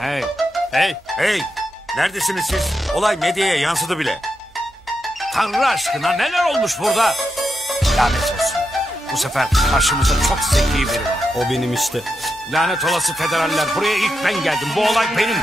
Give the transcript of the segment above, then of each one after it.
Hey. Hey. Hey, neredesiniz siz? Olay medyaya yansıdı bile. Tanrı aşkına neler olmuş burada? Lanet olsun. Bu sefer karşımızda çok zeki biri var. O benim işte. Lanet olası federaller. Buraya ilk ben geldim. Bu olay benim.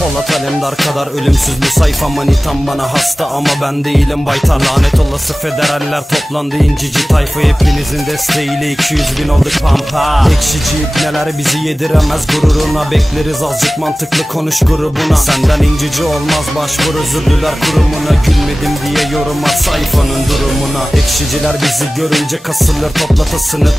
Polat Alemdar kadar ölümsüz bu sayfa manitam bana hasta ama ben değilim baytar Lanet olası federaller toplandı incici tayfa Hepinizin desteğiyle 200 bin olduk pampa Ekşici neler bizi yediremez gururuna Bekleriz azıcık mantıklı konuş grubuna Senden incici olmaz başvur özürlüler kurumuna Gülmedim diye yorum at sayfanın durumuna Ekşiciler bizi görünce kasılır toplatasını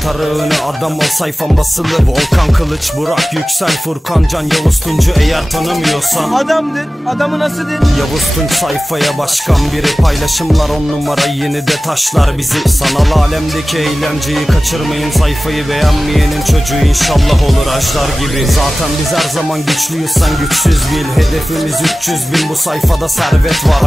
tarığını Adam ol sayfam basılır Volkan Kılıç Burak Yüksel Furkan Can Yavuz Tuncu eğer tanımıyorsan. Adamdır. Adamı nasıl değil? Yavuz Tunç sayfaya başkan biri Paylaşımlar on numara yeni de taşlar bizi. Sanal alemdeki eğlenceyi kaçırmayın Sayfayı beğenmeyenin çocuğu inşallah olur ajdar gibi. Zaten biz her zaman güçlüyüz sen güçsüz bil. Hedefimiz 300 bin bu sayfada servet var.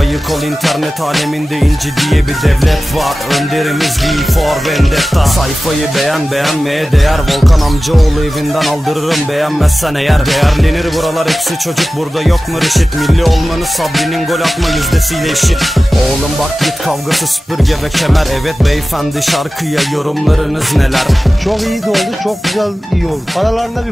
Ayık ol internet aleminde inci diye bir devlet var. Önderimiz V for Vendetta. Sayfayı beğen beğenmeye değer. Volkan amcaoğlu evinden aldırırım beğenmezsen eğer Değerlenir buralar hepsi çocuk burada yok mu reşit Milli olmanı Sabri'nin gol atma yüzdesiyle eşit Oğlum bak git kavgası süpürge ve kemer Evet beyefendi şarkıya yorumlarınız neler Çok iyi oldu, çok güzel iyi oldu. Aralarında bir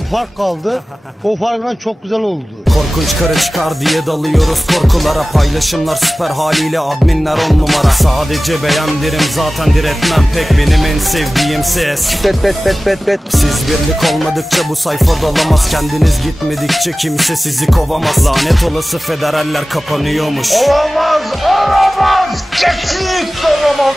fark kaldı. O farkla çok güzel oldu. Korkunç karı çıkar diye dalıyoruz korkulara. Paylaşımlar süper haliyle adminler on numara. Sadece beğendirim zaten diretmem. Pek benim en sevdiğim ses. Pet pet pet pet pet. Siz birlik olmadıkça bu sayfa dolamaz Kendiniz gitmedikçe kimse sizi kovamaz. Lanet olası federaller kapanıyormuş. Olamaz, olamaz. Kesinlikle olamaz.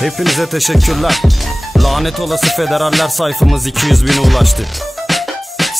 Hepinize teşekkürler. Lanet olası federaller sayfamız 200 bine ulaştı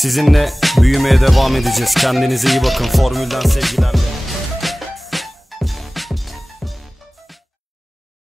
Sizinle büyümeye devam edeceğiz. Kendinize iyi bakın. Formülden sevgilerle